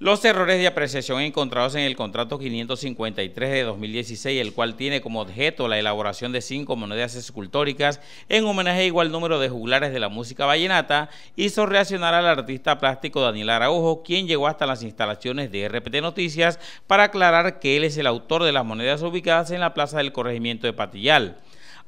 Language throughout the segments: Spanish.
Los errores de apreciación encontrados en el contrato 553 de 2016, el cual tiene como objeto la elaboración de cinco monedas escultóricas en homenaje a igual número de juglares de la música vallenata, hizo reaccionar al artista plástico Daniel Araujo, quien llegó hasta las instalaciones de RPT Noticias para aclarar que él es el autor de las monedas ubicadas en la plaza del corregimiento de Patillal.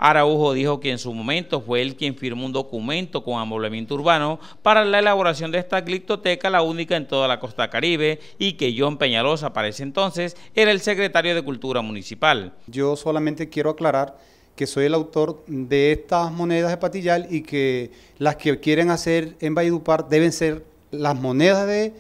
Araujo dijo que en su momento fue él quien firmó un documento con amoblamiento urbano para la elaboración de esta gliptoteca, la única en toda la costa caribe, y que John Peñalosa para ese entonces era el secretario de Cultura Municipal. Yo solamente quiero aclarar que soy el autor de estas monedas de Patillal y que las que quieren hacer en Valledupar deben ser las monedas de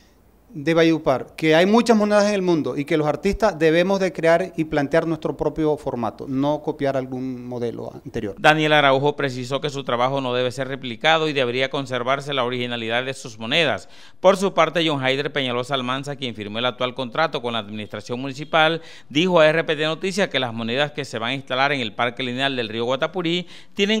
de Valledupar, que hay muchas monedas en el mundo y que los artistas debemos de crear y plantear nuestro propio formato, no copiar algún modelo anterior. Daniel Araujo precisó que su trabajo no debe ser replicado y debería conservarse la originalidad de sus monedas. Por su parte, John Haider Peñalosa Almanza, quien firmó el actual contrato con la administración municipal, dijo a RPT Noticias que las monedas que se van a instalar en el Parque Lineal del río Guatapurí tienen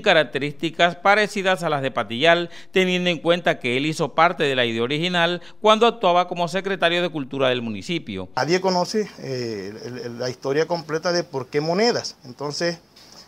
características parecidas a las de Patillal, teniendo en cuenta que él hizo parte de la idea original cuando actuaba como secretario de Cultura del municipio. Nadie conoce eh, la historia completa de por qué monedas, entonces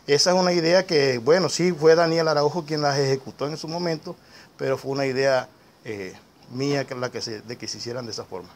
esa es una idea que, bueno, sí fue Daniel Araujo quien las ejecutó en su momento, pero fue una idea... Eh, mía la que se, de que se hicieran de esa forma.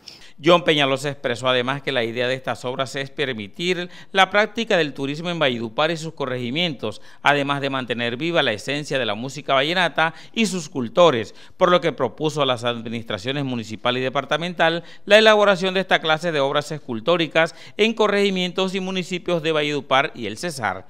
John Peñalosa expresó además que la idea de estas obras es permitir la práctica del turismo en Valledupar y sus corregimientos, además de mantener viva la esencia de la música vallenata y sus cultores, por lo que propuso a las administraciones municipal y departamental la elaboración de esta clase de obras escultóricas en corregimientos y municipios de Valledupar y el Cesar.